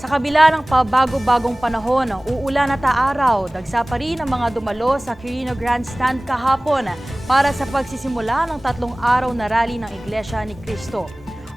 Sa kabila ng pabago-bagong panahon, uulan at araw, dagsa pa rin ang mga dumalo sa Quirino Grandstand kahapon para sa pagsisimula ng tatlong araw na rally ng Iglesia ni Cristo.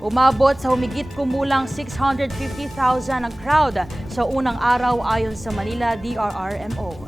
Umabot sa humigit kumulang 650,000 ang crowd sa unang araw ayon sa Manila DRRMO.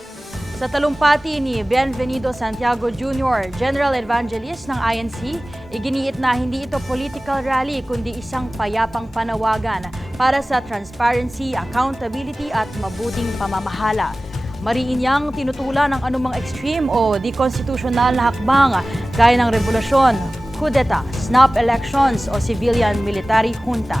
Sa talumpati ni Bienvenido Santiago Jr., General Evangelist ng INC, iginiit na hindi ito political rally kundi isang payapang panawagan para sa transparency, accountability at mabuting pamamahala. Mariin niyang tinutulan ng anumang extreme o di konstitusyonal na hakbang gaya ng revolusyon, kudeta, snap elections o civilian military junta.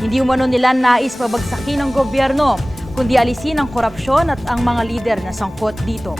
Hindi umano nila nais pabagsakin ng gobyerno, kundi alisin ang korupsyon at ang mga lider na sangkot dito.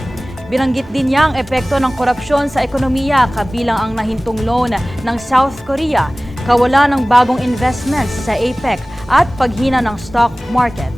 Binanggit din niya ang epekto ng korupsyon sa ekonomiya kabilang ang nahintong loan ng South Korea, kawalan ng bagong investments sa APEC at paghina ng stock market.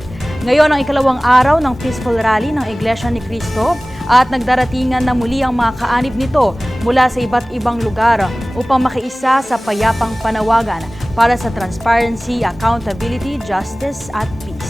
Ngayon ang ikalawang araw ng peaceful rally ng Iglesia ni Cristo at nagdaratingan na muli ang mga kaanib nito mula sa iba't ibang lugar upang makiisa sa payapang panawagan para sa transparency, accountability, justice at peace.